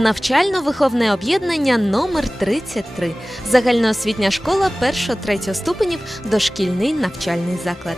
навчально-виховне об'єднання номер 33 загальноосвітня школа 1-3 ступенів, дошкільний навчальний заклад.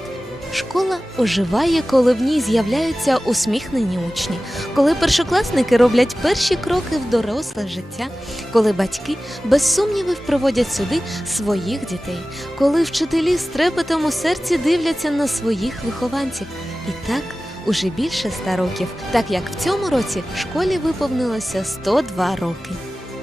Школа оживає, коли в ній з'являються усміхнені учні, коли першокласники роблять перші кроки в доросле життя, коли батьки без сумнівів приводять сюди своїх дітей, коли вчителі з трепетом у серці дивляться на своїх вихованців. І так уже більше ста років, так як в цьому році школі виповнилося 102 роки.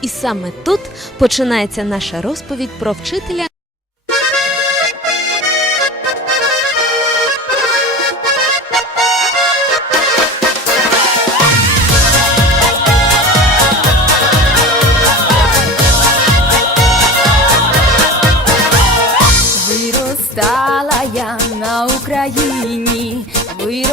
І саме тут починається наша розповідь про вчителя.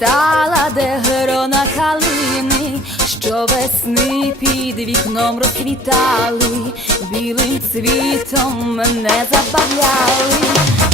Виростала, де грона калини, що весни під вікном розквітали, білим цвітом мене забавляли,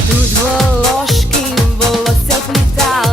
тут волошки волосся плітала,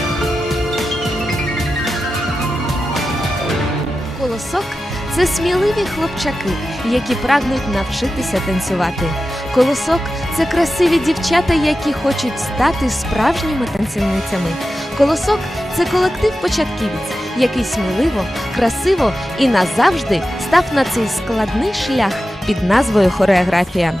Це сміливі хлопчаки, які прагнуть навчитися танцювати. Колосок це красиві дівчата, які хочуть стати справжніми танцівницями. Колосок це колектив початківець, який сміливо, красиво і назавжди став на цей складний шлях під назвою хореографія.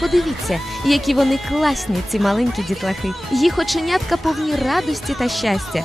Подивіться, які вони класні, ці маленькі дітлахи. Їх оченятка повні радості та щастя.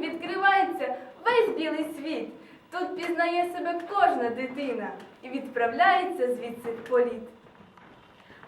Відкривається весь білий світ. Тут пізнає себе кожна дитина і відправляється звідси в політ.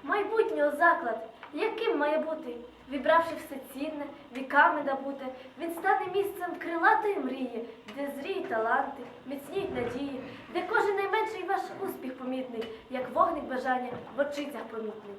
Майбутнього заклад, яким має бути, вібравши все цінне, віками набуте, він стане місцем крилатої мрії, де зріють таланти, міцніють надії, де кожен найменший ваш успіх помітний, як вогник бажання в очицях помітний.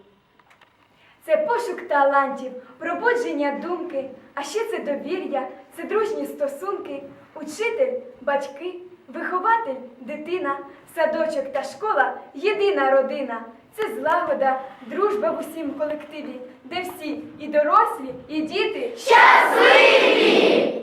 Це пошук талантів, пробудження думки, а ще це довір'я, це дружні стосунки, учитель, батьки, вихователь, дитина, садочок та школа єдина родина. Це злагода, дружба в усім колективі, де всі і дорослі, і діти щасливі!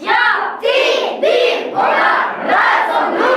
Я ти, ти, вона разом!